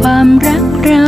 ความรักเรา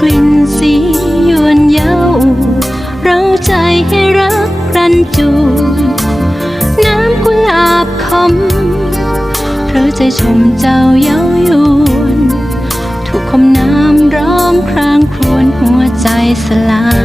กลิ่นสียวนเย้าเราใจให้รักรันจู น้ำกุหลาบคมเพราะใจชมเจ้าเย้ายวนถูกคมน้ำร้องครางครวญหัวใจสลาย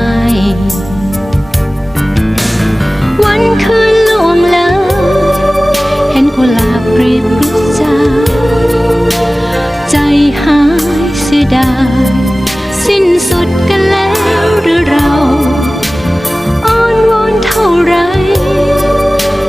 หายเสียดายสิ้นสุดกันแล้วหรือเราอ้อนวอนเท่าไร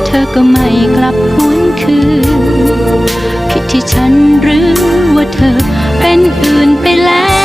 เธอก็ไม่กลับหวนคืนผิดที่ฉันหรือว่าเธอเป็นอื่นไปแล้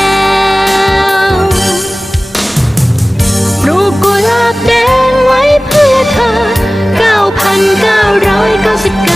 วปลูกกุหลาบแดงไว้เพื่อเธอ 9,999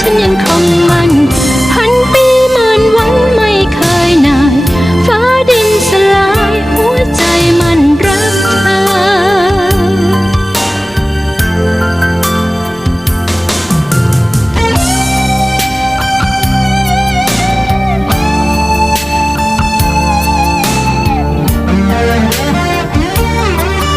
ฉันยังคง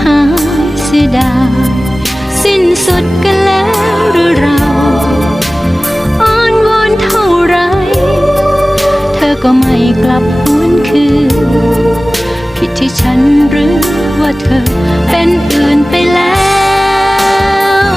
หายเสียดายสิ้นสุดกันแล้วหรือเราอ้อนวอนเท่าไร เธอก็ไม่กลับหวนคืนผิดที่ฉันหรือว่าเธอเป็นอื่นไปแล้ว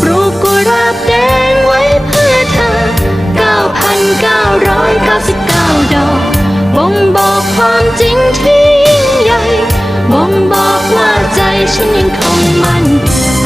ปลูกกุหลาบแดงไว้เพื่อเธอ 9,999 ดอกบ่งบอกความจริงที่ งบอกว่าใจฉันยังคงมัน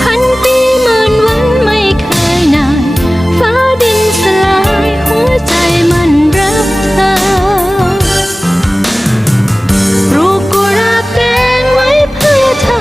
พันปีหมื่นวันไม่เคยนานฟ้าดินสลายหัวใจมันรักเธอปลูกกุหลาบแดงไว้เพื่อเธอ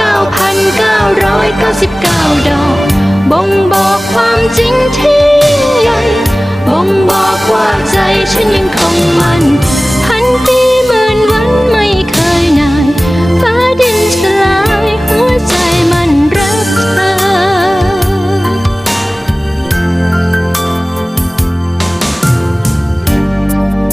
9,999 ดอก บ่งบอกความจริงที่